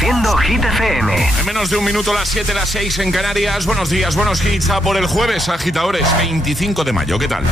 Hit FM. En menos de un minuto, las 7, las 6 en Canarias. Buenos días, buenos hits. A por el jueves, agitadores, 25 de mayo. ¿Qué tal?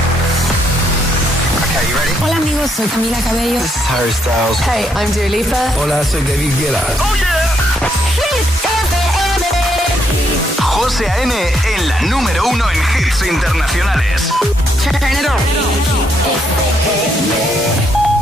Hola amigos, soy Camila Cabello. This is Harry Styles. Hey, I'm Dua Lipa. Hola, soy David Guetta. ¡Oh, yeah! José A.M. en la número uno en hits internacionales. Turn it on.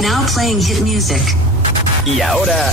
Now playing hit music. Y ahora...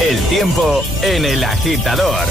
El tiempo en el agitador.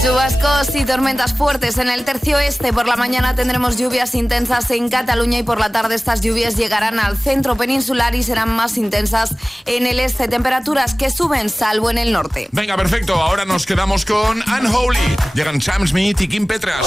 Chubascos y tormentas fuertes en el tercio este. Por la mañana tendremos lluvias intensas en Cataluña y por la tarde estas lluvias llegarán al centro peninsular y serán más intensas en el este. Temperaturas que suben salvo en el norte. Venga, perfecto. Ahora nos quedamos con Unholy. Llegan Sam Smith y Kim Petras.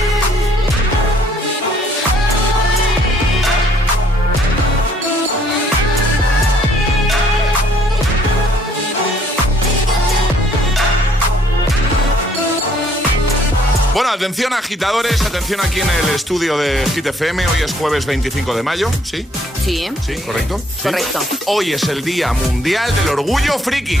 Atención agitadores, atención aquí en el estudio de Hit FM. Hoy es jueves 25 de mayo, ¿sí? Sí. ¿Sí? ¿Correcto? Sí. Correcto. Hoy es el Día Mundial del Orgullo Friki.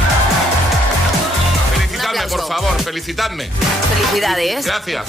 Felicitadme, por favor, felicitadme. Felicidades. Gracias,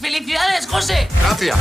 ¡Felicidades, José! gracias.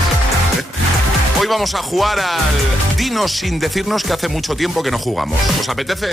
Hoy vamos a jugar al Dinos sin decirnos que hace mucho tiempo que no jugamos. ¿Os apetece?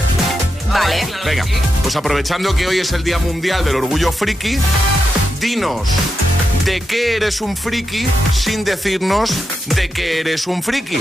Vale. Venga, pues aprovechando que hoy es el Día Mundial del Orgullo Friki, dinos de qué eres un friki sin decirnos de qué eres un friki.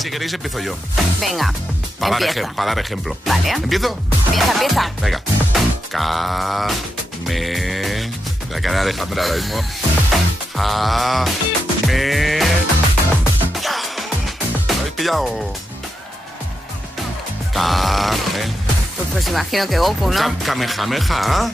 Si queréis empiezo yo, Venga. para, dar, para ejemplo. Vale. ¿Empiezo? Empieza, empieza. Venga. Ca... Me... La cara de Alejandra ahora mismo. Ja... Me... ¿Lo habéis pillado? Ca... Me... Pues, pues imagino que Goku, ¿no? Ka- Kamehameha, ¿ah?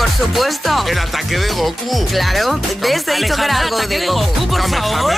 Por supuesto. El ataque de Goku. Claro. ¿Ves? He dicho que era Alejandra, algo de de Goku. Goku, por favor.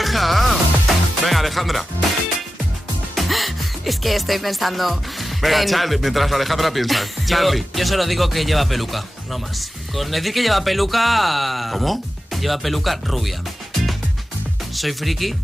Venga, Alejandra. Es que estoy pensando. Venga, en- Charlie, mientras Alejandra piensa. Yo, Charlie. yo solo digo que lleva peluca, no más. Con decir que lleva peluca. ¿Cómo? Lleva peluca rubia. Soy friki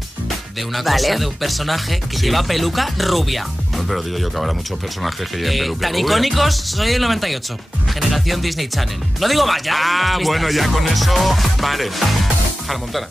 de una Vale. cosa, de un personaje que Sí. lleva peluca rubia. Hombre, pero digo yo que habrá muchos personajes que lleven Eh, peluca tan rubia. icónicos, soy del 98. Generación Disney Channel. No digo más, ya. Ah, bueno, ya con eso. Vale. Hannah Montana.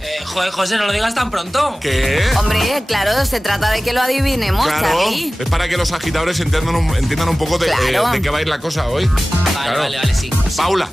Eh, joder, José, no lo digas tan pronto. ¿Qué? Hombre, claro, se trata de que lo adivinemos, Claro, Charlie. es para que los agitadores entiendan un, entiendan un poco de, Claro. eh, de qué va a ir la cosa hoy. Vale, Claro. vale, vale, sí. Paula,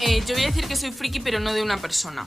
Eh, yo voy a decir que soy friki, pero no de una persona,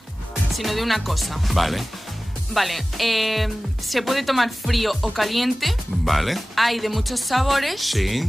sino de una cosa. vale, Vale, eh, se puede tomar frío o caliente, vale, hay de muchos sabores sí,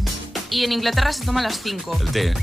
y en Inglaterra se toma a las 5. el té.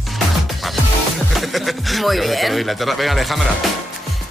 Vale. Muy bien. Inglaterra. Venga, Alejandra.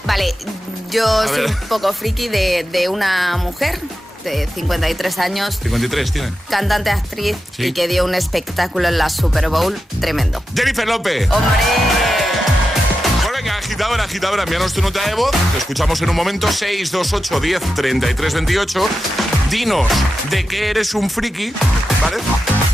Vale, yo soy ver. un poco friki de, de una mujer de 53 años, 53 tienen. cantante, actriz Sí. y que dio un espectáculo en la Super Bowl tremendo. Jennifer López. ¡Hombre! Agitadora, agitadora, envíanos tu nota de voz. Te escuchamos en un momento. 628 10 33 28. Dinos de qué eres un friki, ¿vale?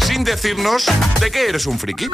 Sin decirnos de qué eres un friki.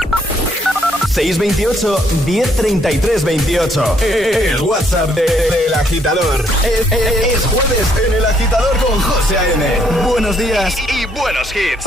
628 1033 28. El WhatsApp de- del agitador. Es, es- es jueves en el agitador con José A.M. Buenos días y buenos hits.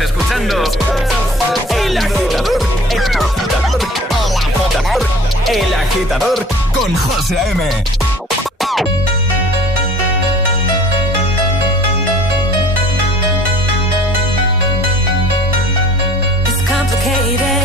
Estás escuchando El agitador. El agitador. El agitador. Con José A.M. It's complicated.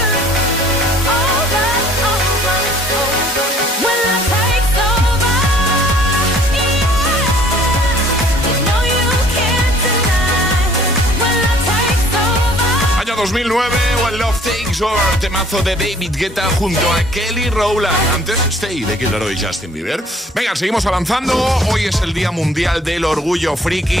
De David Guetta junto a Kelly Rowland. Antes, Stay de Kid y Justin Bieber. Venga, seguimos avanzando. Hoy es el Día Mundial del Orgullo Friki.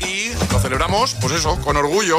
Y lo celebramos, pues eso, con orgullo.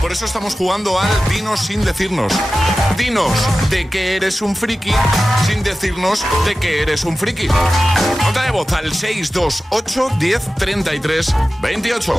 Por eso estamos jugando al Dinos sin decirnos. Dinos de que eres un friki sin decirnos de que eres un friki. Nota de voz al 628 10 33 28.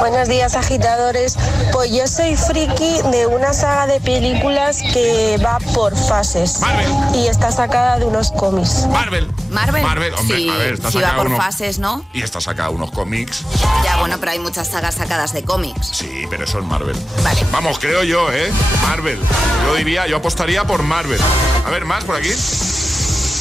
Buenos días, agitadores. Pues yo soy friki de una saga de películas que va por fases. Marvel. Y está sacada de unos cómics. Marvel. Marvel. Marvel, hombre, sí, a ver, está sí va sacado por uno- fases, ¿no? Y está sacado unos cómics. Ya, bueno, pero hay muchas sagas sacadas de cómics. Sí, pero eso es Marvel. Vale. Vamos, creo yo, ¿eh? Marvel. Yo diría, yo apostaría por Marvel. A ver, más por aquí.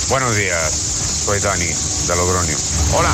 Buenos días, soy Dani, de Logroño. Hola.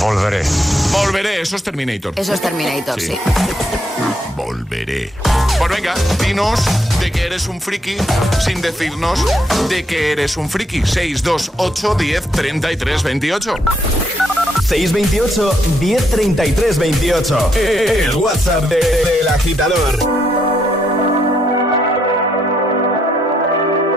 Volveré. Volveré, eso es Terminator. Eso es Terminator, sí. Volveré. Pues venga, dinos de que eres un friki sin decirnos de que eres un friki. 628 10 33 28. 628 1033 28. El WhatsApp de- del agitador.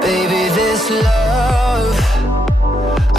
Baby, this love,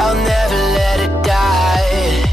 I'll never let it die.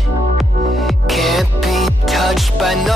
Can't be touched by no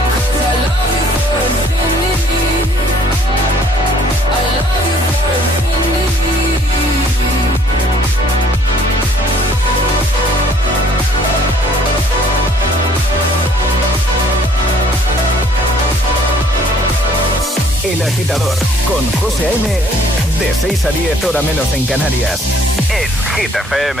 Canarias. En Hit FM.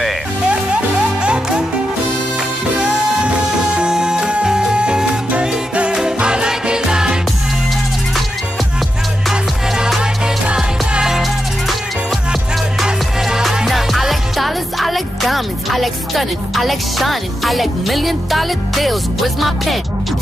I like diamonds, I like stunning. I like shining. I like million dollar deals. Where's my pen?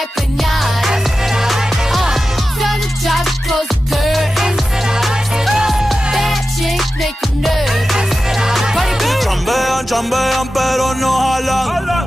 Like. Uh, tell the job to close the curtains. Bad chicks make you nervous. Chambean, chambean, pero no jalan.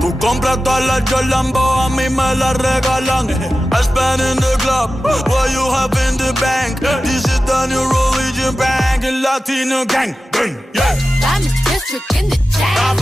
Tú compras todas las Jolambo, a mí me las regalan. I spend in the club, what you have in the bank. This is the new religion bank, and Latino gang, gang, yeah. Diamond district in the chain. Ah.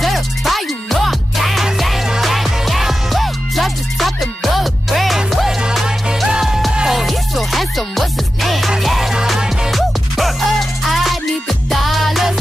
Certified, Drop the top and blow the brand. Oh, he's so handsome, what's his name? Uh, I need the dollars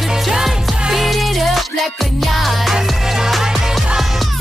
to just beat it up like pinata.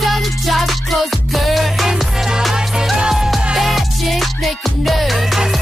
Tell the job close the curtains. Bad chicks make you nervous.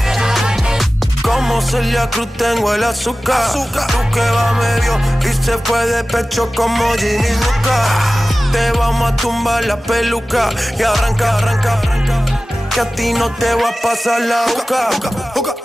Como Celia Cruz tengo el azúcar. Tú que va medio y se fue de pecho como Ginny Luca. Te vamos a tumbar la peluca y arranca, arranca, arranca. Que a ti no te va a pasar la boca.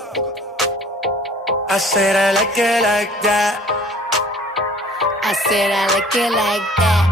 I said I like it like that. I said I like it like that.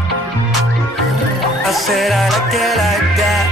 I said I like it like that.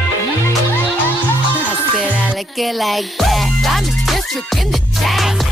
I said I like it like that. Diamond district in the chain.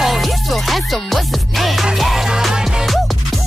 Oh, he's so handsome, what's his name?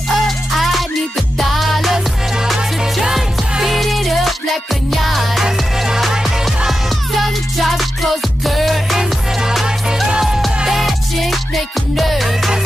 Uh, I need the dollars to it up like. Tell the close the curtains. Make nervous.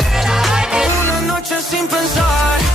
Una noche sin pensar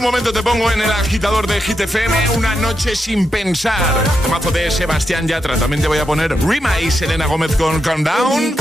un momento te pongo en el agitador de Hit FM una noche sin pensar. Tomazo de Sebastián Yatra. También te voy a poner Rima y Selena Gómez con Calm Down.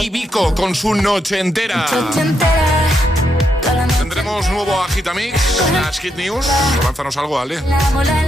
Y Vico con su noche entera. Tendremos nuevo Agitamix, las Hit News. Avánzanos algo, Ale.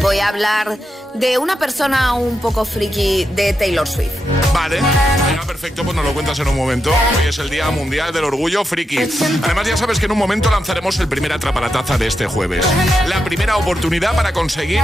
Voy a hablar de una persona un poco friki de Taylor Swift. Vale, venga, perfecto, pues nos lo cuentas en un momento. Hoy es el Día Mundial del Orgullo Friki. Además, ya sabes que en un momento lanzaremos el primer atrapalataza de este jueves. La primera oportunidad para conseguir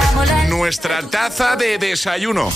nuestra taza de desayuno.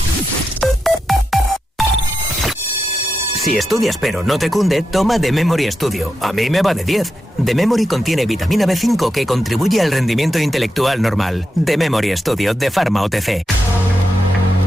Si estudias pero no te cunde, toma The Memory Studio. A mí me va de 10. The Memory contiene vitamina B5 que contribuye al rendimiento intelectual normal. The Memory Studio de Pharma OTC.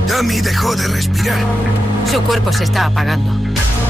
Tommy dejó de respirar. Su cuerpo se está apagando.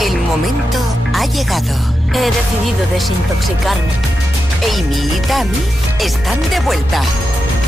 El momento ha llegado. He decidido desintoxicarme. Amy y Tammy están de vuelta.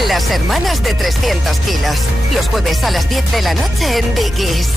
Las hermanas de 300 kilos. Los jueves a las 10 de la noche en Dickies.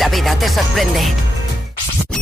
La vida te sorprende. Keep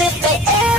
it the air,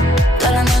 toda la noche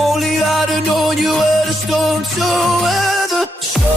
Only I'd have known you were the storm to weather. So,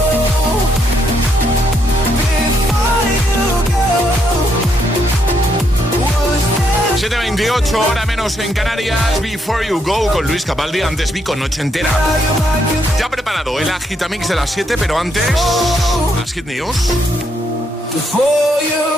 before you go, was there 728, hora menos en Canarias. Before you go con Luis Capaldi. Antes vi con Noche Entera. Ya preparado el agitamix de las 7, pero antes. Las hit news. before you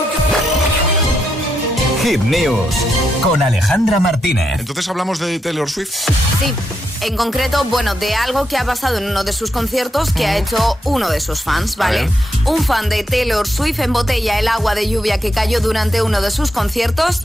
Hit News con Alejandra Martínez. Entonces hablamos de Taylor Swift. Sí, en concreto, bueno, de algo que ha pasado en uno de sus conciertos que ha hecho uno de sus fans, ¿vale? Un fan de Taylor Swift embotella el agua de lluvia que cayó durante uno de sus conciertos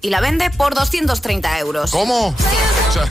y la vende por 230 euros. ¿Cómo? O sea,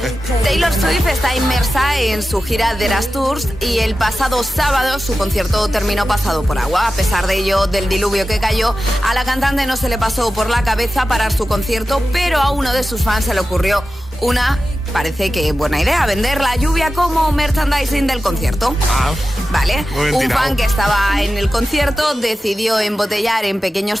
Taylor Swift está inmersa en su gira de Eras Tours y el pasado sábado su concierto terminó pasado por agua. A pesar de ello, del diluvio que cayó, a la cantante no se le pasó por la cabeza parar su concierto, pero a uno de sus fans se le ocurrió una, parece que buena idea, vender la lluvia como merchandising del concierto. ah, Vale, un fan que estaba en el concierto decidió embotellar en pequeños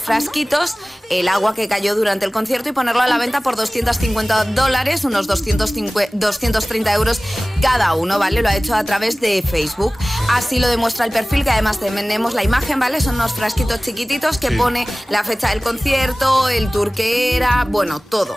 frasquitos el agua que cayó durante el concierto y ponerlo a la venta por 250 dólares, unos 250 230 euros cada uno, ¿vale? Lo ha hecho a través de Facebook. Así lo demuestra el perfil, que además tenemos la imagen, ¿vale? Son unos frasquitos chiquititos que Sí. pone la fecha del concierto, el tour que era, bueno, todo.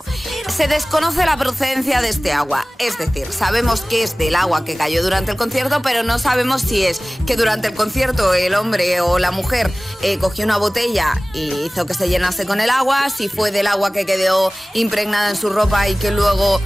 Se desconoce la procedencia de este agua, es decir, sabemos que es del agua que cayó durante el concierto, pero no sabemos si es que durante el concierto el hombre o la mujer eh, cogió una botella y hizo que se llenase con el agua, si fue del agua que quedó impregnada en su ropa y que luego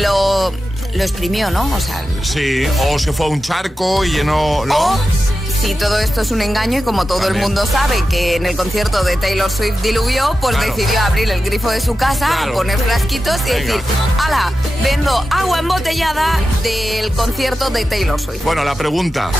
lo, lo exprimió, ¿no? O sea, sí, o se fue a un charco y llenó. ¿no? o si todo esto es un engaño y como todo También. el mundo sabe que en el concierto de Taylor Swift diluvió, pues Claro. decidió abrir el grifo de su casa, Claro. poner frasquitos y Venga. decir, ¡Hala! Vendo agua embotellada del concierto de Taylor Swift. Bueno, la pregunta.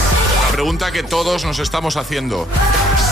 La pregunta que todos nos estamos haciendo.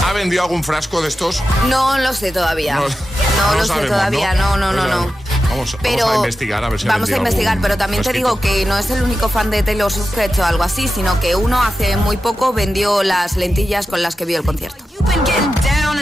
¿Ha vendido algún frasco de estos? No lo sé todavía. No- No, no lo lo sé todavía, ¿no? no, no, No no. Vamos, Pero vamos a investigar a ver si Vamos a investigar, algún pero también te digo que no es el único fan de Taylor Swift que ha hecho algo así, sino que uno hace muy poco vendió las lentillas con las que vio el concierto.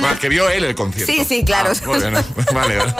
Ah, que vio él el concierto. Sí, sí, claro. Ah, muy bien, vale, vale.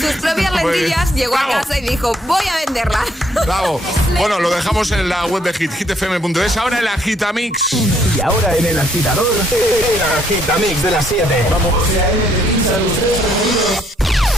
Sus propias lentillas llegó a casa y dijo, voy a venderla. Bravo. Bueno, lo dejamos en la web de Hit, hitfm.es. Ahora el Agitamix. Y ahora en el agitador, el agitamix de las 7. Vamos.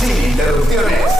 Sin interrupciones.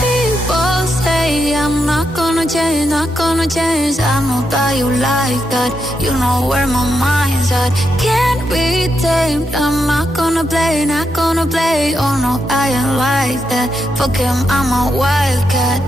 People say I'm not gonna change, not gonna change. I know that you like that. You know where my mind's at. Can't be tamed. I'm not gonna play, not gonna play. Oh no, I ain't like that. Fuck him, I'm a wildcat.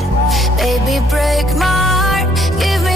Baby, break my heart. Give me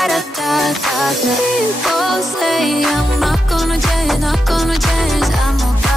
People say I'm not gonna change, not gonna change, I'm okay.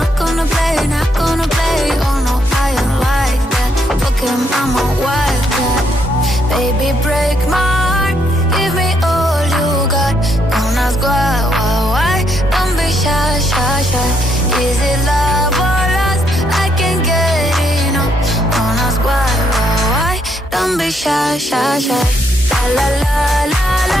Shy, shy, shy. La la la la la.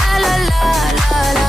La la la la la.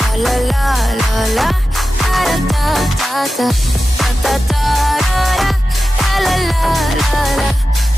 La la la la la. Da da da da da. Da da da da. La la la la la.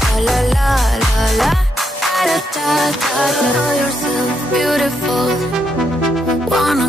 La la la la la. Da da da da. Know yourself beautiful. Wanna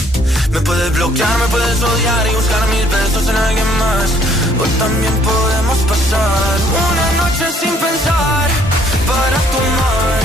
Me puedes bloquear, me puedes odiar y buscar mil besos en alguien más. O también podemos pasar una noche sin pensar para tomar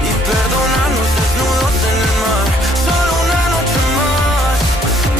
y perdonarnos desnudos en el mar. Solo una noche más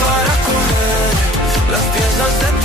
para coger las piezas de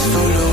last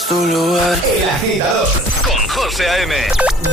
tu lugar. El agitador con José A.M.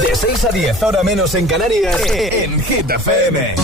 De 6 a 10, ahora menos en Canarias, en Hit FM.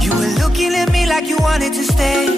You were looking at me like you wanted to stay.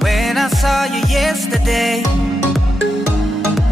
When I saw you yesterday,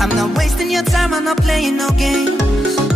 I'm not wasting your time, I'm not playing no games.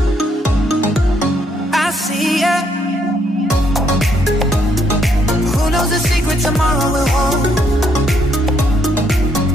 knows the secret tomorrow will hold.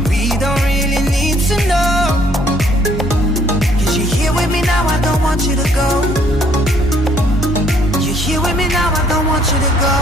We don't really need to know. Cause you're here with me now, I don't want you to go. You're here with me now, I don't want you to go.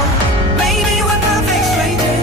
Maybe we're perfect strangers.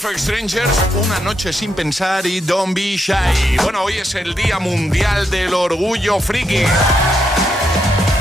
Perfect Strangers, una noche sin pensar y Don't Be Shy. Bueno, hoy es el Día Mundial del Orgullo Friki.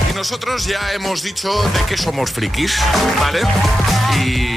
Y nosotros ya hemos dicho de qué somos frikis, ¿vale? Y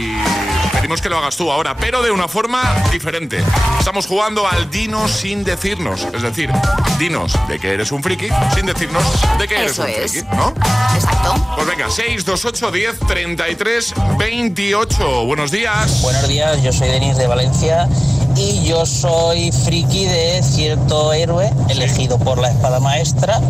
pedimos que lo hagas tú ahora, pero de una forma diferente. Estamos jugando al dinos sin decirnos. Es decir, dinos de que eres un friki sin decirnos de que eres Eso un es. friki, ¿no? Exacto. Pues venga, 628 10 33 28. Buenos días. Buenos días, yo soy Denis de Valencia y yo soy friki de cierto héroe elegido por la espada maestra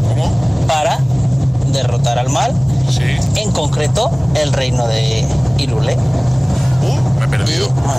para derrotar al mal. En concreto, el reino de Ilule.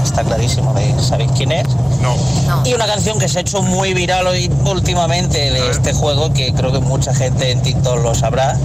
Está clarísimo, de- ¿sabéis quién es? No. Y una canción que se ha hecho muy viral hoy últimamente de este juego, que creo que mucha gente en TikTok lo sabrá,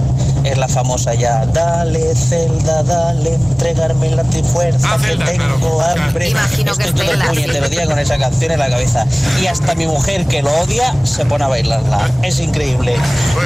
es la famosa ya, dale Zelda, dale, entregarme la trifuerza que tengo hambre. Imagino que Estoy es todo el día con esa canción en la cabeza. Y hasta mi mujer, que lo odia, se pone a bailarla. Es increíble.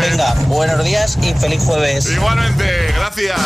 Venga, buenos días y feliz jueves. Igualmente, gracias.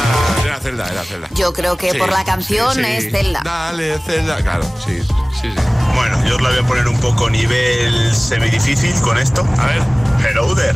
Era Zelda, era Zelda. Yo creo que Sí, por la canción sí, sí. es Zelda. Dale, Zelda. Claro, sí, sí, sí. Bueno, yo os la voy a poner un poco nivel semidifícil con esto. A ver. Hello there.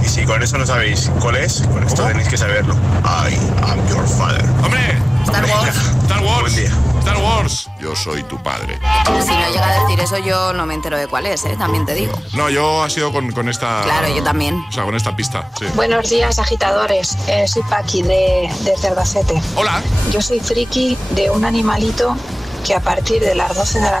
Y si con eso no sabéis cuál es, con esto tenéis que saberlo. I am your father. ¡Hombre! Star Wars. Star Wars. Star Wars. Yo soy tu padre. Si no llega a decir eso, yo no me entero de cuál es, ¿eh? también te digo. No, yo ha sido con, con esta. Claro, yo también. O sea, con esta pista, sí. Buenos días, agitadores. Eh, soy Paqui de, de Cerdacete. Hola. Yo soy friki de un animalito que a partir de las 12 de la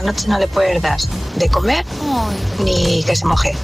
noche no le puedes dar de comer ni que se moje.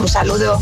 Un saludo.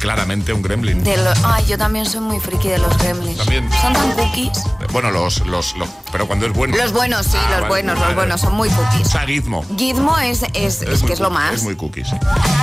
Claramente un gremlin. De lo- Ay, yo también soy muy friki de los gremlins. También. Son tan cookies. Bueno, los, los, los. Pero cuando es bueno. Los buenos, sí, Ah, los vale, buenos, vale. los buenos, son muy cookies. O sea, Gizmo. Gizmo es, es, que es lo más. Es muy cookie, sí.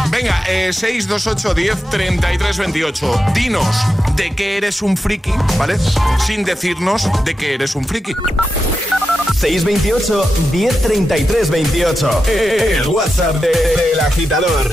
Venga, eh, 628 10 33 28. Dinos de qué eres un friki, ¿vale? Sin decirnos de qué eres un friki. 628 1033 28. El WhatsApp de- del agitador.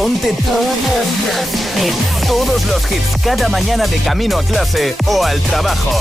Ponte todos los, todos los hits cada mañana de camino a clase o al trabajo.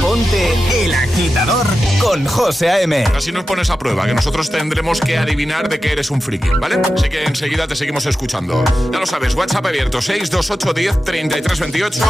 Ponte el agitador con José A.M. Así nos pones a prueba, que nosotros tendremos que adivinar de qué eres un friki, ¿vale? Así que enseguida te seguimos escuchando. Ya lo sabes, WhatsApp abierto 628 10 33 28.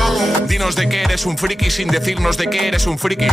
Dinos de qué eres un friki sin decirnos de qué eres un friki.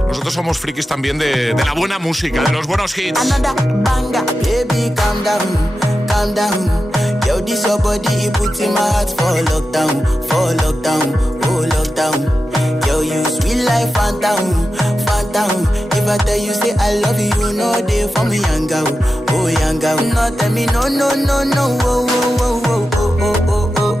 Nosotros somos frikis también de, de la buena música, de los buenos hits. Another banger, baby, calm down, calm down. Yo, this your body, it puts in my heart for lockdown, for lockdown, oh lockdown. Yo, you sweet life, phantom, phantom. If I tell you say I love you, you know they for me young girl, oh young girl. No tell me no, no, no, no, oh, oh, oh, oh, oh, oh, oh,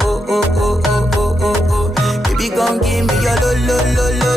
oh, oh, oh, oh, oh, oh, oh. Baby, gon' give me your lo, lo, lo, lo,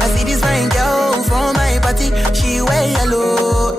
I see this fine girl from my party, she wear yellow.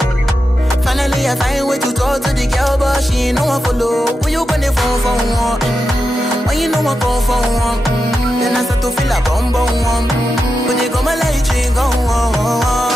Finally, I find way to talk to the girl, but she ain't no one follow. When you gonna phone for one? Mm-hmm. When you know I call for one? Mm. Then I start to feel a bum bum. Mm-hmm. When they come, I let you go. Oh.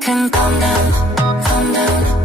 can calm down, calm down.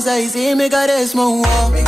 sounds like Zimmy got a small wall.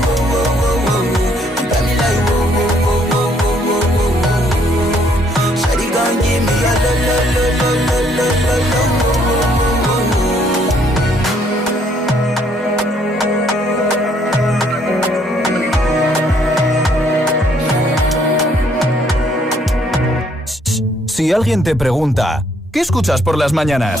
Si alguien te pregunta, ¿qué escuchas por las mañanas?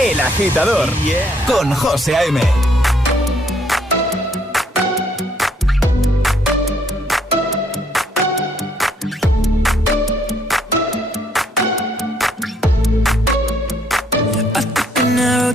El agitador yeah. con José A.M.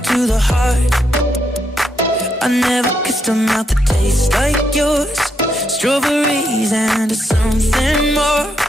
to the heart. I never kissed a mouth that tastes like yours. Strawberries and something more.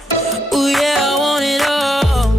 Ooh, yeah, I want it all.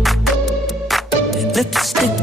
Let the stick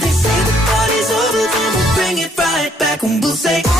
They say the party's over, then we'll bring it right back and we'll say.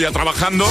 Ya trabajando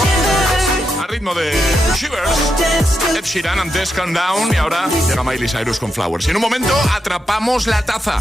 a ritmo de Shivers. Ed Sheeran antes Calm Down y ahora llega Miley Cyrus con Flowers. Y en un momento atrapamos la taza.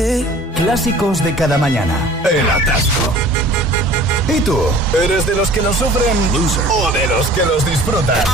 Clásicos de cada mañana. El atasco. ¿Y tú? ¿Eres de los que lo sufren o de los que los disfrutan?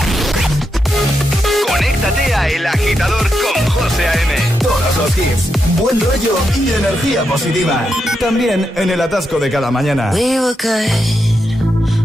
Conéctate a El Agitador con José A.M. Todos los hits, buen rollo y energía positiva. También en el atasco de cada mañana. We were good,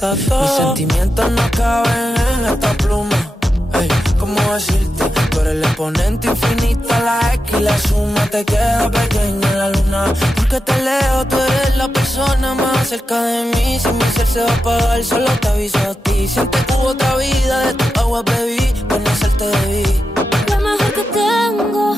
Mis sentimientos no caben en esta pluma. Ey, ¿cómo decirte? Tú el exponente infinito, la X y la suma te queda pequeña en la luna. Porque te leo, tú eres la persona más cerca de mí. Si mi ser se va a apagar, solo te aviso a ti. Siente hubo otra vida, de tu agua bebí, conocerte debí. Lo mejor que tengo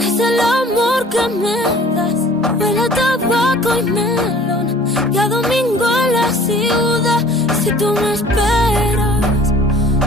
es el amor que me. Huele a tabaco y melón y a domingo en la ciudad. Si tú me esperas,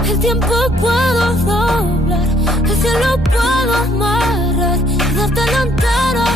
el tiempo puedo doblar, el cielo puedo amarrar y darte la entera.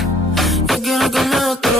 Yo quiero que me otro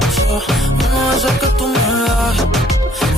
beso, uno de esos que tú me das.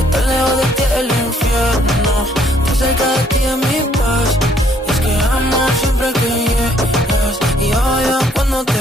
Estar lejos de ti el infierno, estar cerca de ti es mi paz. Y es que amo siempre que llegas y odio cuando te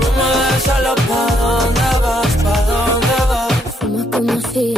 no me dejes solo pa' dónde vas, pa' dónde vas. Fumas como si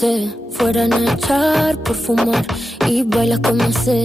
te fueran a echar por fumar y bailas como sé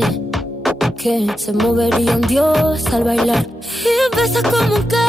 que se movería un dios al bailar. Y besas como que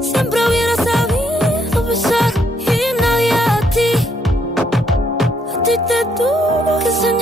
siempre hubiera sabido besar. Y nadie a ti a ti te tuvo que enseñar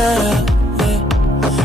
me esperas,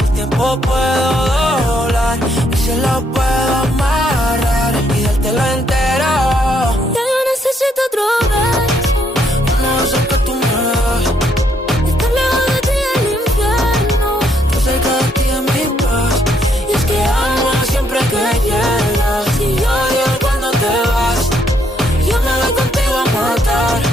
el tiempo puedo doblar y se lo puedo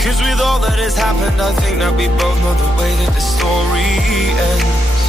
Cause with all that has happened, I think that we both know the way that the story ends.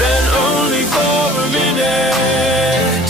Then only for a minute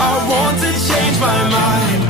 I want to change my mind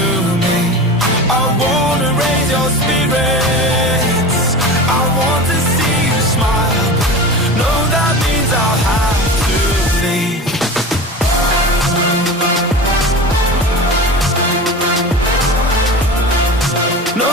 I want to see you smile. But no, that means I'll have to leave. No,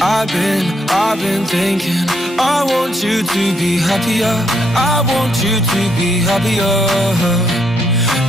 I've been, I've been thinking I want you to be happier. I want you to be happier.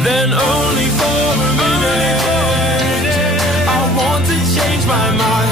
Then only for a minute I want to change my mind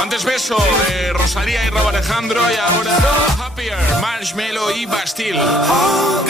Antes beso de Rosalía y Rob Alejandro y ahora Happier, Marshmello y Bastille.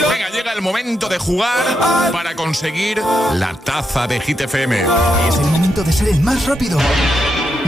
Venga, llega el momento de jugar para conseguir la taza de Hit FM. Es el momento de ser el más rápido,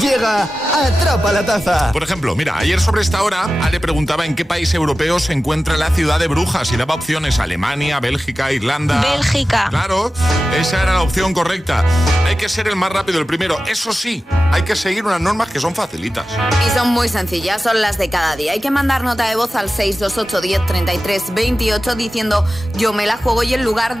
Llega Atrapa la Taza. Por ejemplo, mira, ayer sobre esta hora Ale preguntaba en qué país europeo se encuentra la ciudad de Brujas y daba opciones Alemania, Bélgica, Irlanda. Bélgica. Claro, esa era la opción correcta. Hay que ser el más rápido, el primero. Eso sí, hay que seguir unas normas que son facilitas. Y son muy sencillas, son las de cada día. Hay que mandar nota de voz al 628 10 33 28 diciendo yo me la juego y el lugar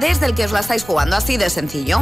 desde el que os la estáis jugando. Así de sencillo.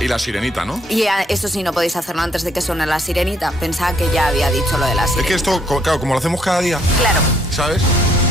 Y la sirenita, ¿no? Y eso sí, no podéis hacerlo antes de que suene la sirenita. Pensaba que ya había dicho lo de la Es sirenita. que esto, claro, como lo hacemos cada día, Claro. ¿sabes?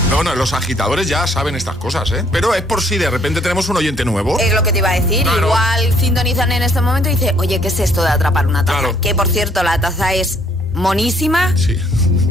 No, Bueno, los agitadores ya saben estas cosas, ¿eh? Pero es por si de repente tenemos un oyente nuevo. Es lo que te iba a decir. Claro. Igual sintonizan en este momento y dice, oye, ¿qué es esto de atrapar una taza? Claro. Que por cierto, la taza es monísima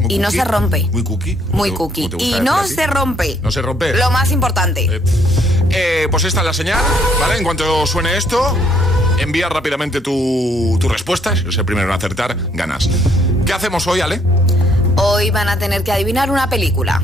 y no se rompe. Muy cookie. Muy cookie. Y no se rompe. No se rompe. Lo más importante. Eh, pues esta es la señal, ¿vale? En cuanto suene esto, envía rápidamente tu, tu respuesta. Si eres el primero en acertar, ganas. ¿Qué hacemos hoy, Ale? Hoy van a tener que adivinar una película.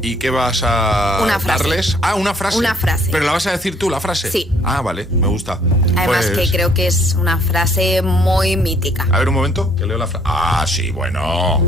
¿Y qué vas a Una frase. darles? Ah, una frase. Una frase. ¿Pero la vas a decir tú, la frase? Sí. Ah, vale, me gusta. Además Pues, que creo que es una frase muy mítica. A ver, un momento, que leo la frase. Ah, sí, bueno.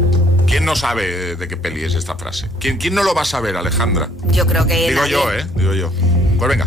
¿Quién no sabe de qué peli es esta frase? ¿Quién, quién no lo va a saber, Alejandra? Yo creo que... Digo nadie. yo, ¿eh? Digo yo. Pues venga.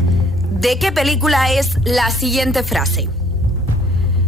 ¿De qué película es la siguiente frase?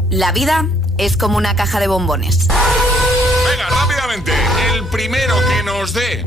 La vida es como una caja de bombones. Venga, rápidamente. El primero que nos dé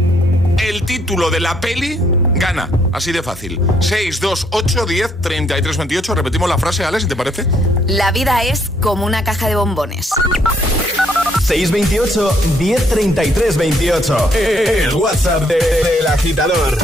el título de la peli gana. Así de fácil. 6, 2, 8, 10, 33, 28. Repetimos la frase, Ale, si te parece. La vida es como una caja de bombones. 628 1033 28. El WhatsApp de- del agitador.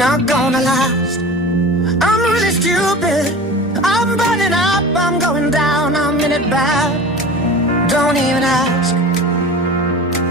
Not gonna last. I'm really stupid. I'm burning up. I'm going down. I'm in it bad. Don't even ask.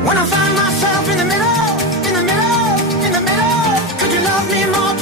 When I find myself in the middle, in the middle, in the middle, could you love me more?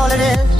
All it is.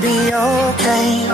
Be okay.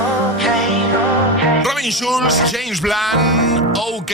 Robin Schulz, James Blunt, ok,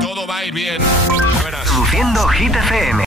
todo va a ir bien. A verás. Produciendo Hit FM.